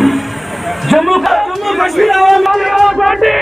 जम्मू का जम्मू कश्मीर आवामी आवाज़ पार्टी।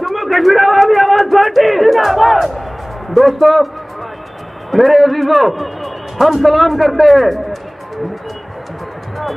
जम्मू कश्मीर आवामी आवाज़ पार्टी। दोस्तों मेरे अजीजों हम सलाम करते हैं।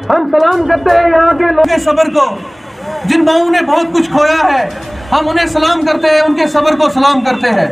हम सलाम करते हैं यहाँ के लोग। उनके सबर को जिन माओ ने बहुत कुछ खोया है हम उन्हें सलाम करते हैं उनके सबर को सलाम करते हैं।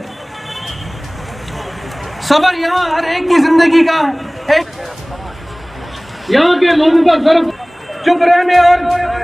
सबर यहाँ हर एक की ज़िंदगी का एक यहाँ के लोगों का गर्व चुप रहने और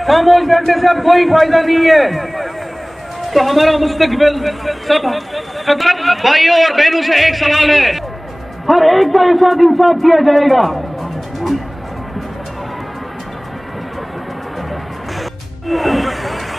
खामोश बैठने से अब कोई फ़ायदा नहीं है। तो हमारा मुस्तकबिल सब खतरा भाइयों और बहनों से एक सवाल है। हर एक का साथ इंसाफ किया जाएगा।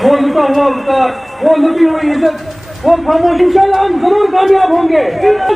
वो लुटा हुआ अवतार वो लुटी हुई इज़्ज़त वो खामोश इंशाल्लाह हम ज़रूर कामयाब होंगे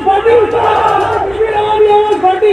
पार्टी कश्मीर आवामी आवाज़ पार्टी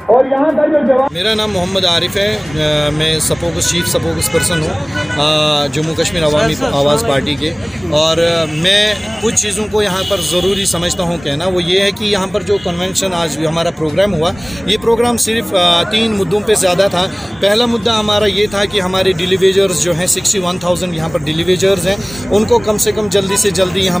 और यहाँ का जो जवाब मेरा नाम मोहम्मद आरिफ है। मैं सपोकस चीफ सपोकस पर्सन हूँ। जम्मू कश्मीर अवामी आवाज़ पार्टी के। और मैं कुछ चीज़ों को यहाँ पर ज़रूरी समझता हूँ कहना। वो ये है कि यहाँ पर जो कन्वेंशन आज हमारा प्रोग्राम हुआ ये प्रोग्राम सिर्फ़ तीन मुद्दों पे ज़्यादा था। पहला मुद्दा हमारा ये था कि हमारे डिलीवेजर्स जो हैं सिक्सटी वन थाउज़ेंड यहाँ पर डिलीवेजर्स हैं। उनको कम से कम जल्दी से जल्दी यहाँ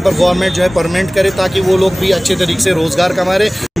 पर गवर्नमेंट जो है परमानेंट करे ताकि वो लोग भी अच्छे तरीके से रोज़गार कमा रहे।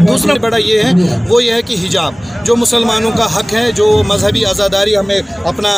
दूसरा बड़ा ये है वो ये है कि हिजाब जो मुसलमानों का हक है जो मजहबी आज़ादारी हमें अपना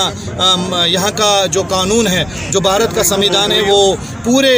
यहाँ का जो कानून है जो भारत का संविधान है वो पूरे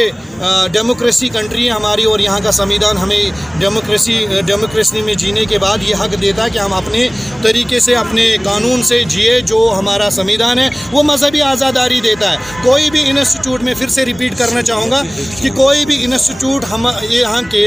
डेमोक्रेसी कंट्री है हमारी और यहाँ का संविधान हमें डेमोक्रेसी डेमोक्रेसी में जीने के बाद ये हक देता है कि हम अपने तरीके से अपने कानून से जिए जो हमारा संविधान है वो मजहबी आज़ादारी देता है। कोई भी इंस्टीट्यूट में फिर से रिपीट करना चाहूँगा कि कोई भी इंस्टीट्यूट हम यहाँ के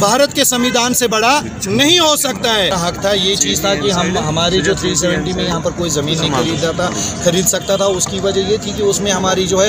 भारत के संविधान से बड़ा नहीं हो सकता है। हक था ये चीज़ था कि हम हमारी जो 370 में यहाँ पर कोई ज़मीन नहीं खरीदा था खरीद सकता था। उसकी वजह ये थी कि उसमें हमारी जो है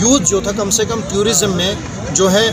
यूथ जो था कम से कम टूरिज़्म में जो है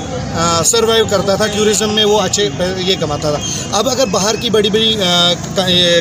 सरवाइव करता था टूरिज़्म में वो अच्छे ये कमाता था। अब अगर बाहर की बड़ी बड़ी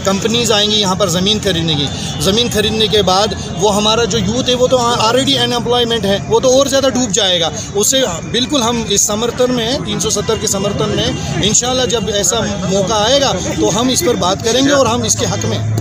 कंपनीज़ आएँगी, यहाँ पर ज़मीन खरीदने की, ज़मीन खरीदने के बाद वो हमारा जो यूथ है, वो तो ऑलरेडी अनएम्प्लॉयमेंट है, वो तो और ज़्यादा डूब जाएगा। उससे बिल्कुल हम इस समर्थन में 370 के समर्थन में इन जब ऐसा मौका आएगा तो हम इस पर बात करेंगे और हम इसके हक में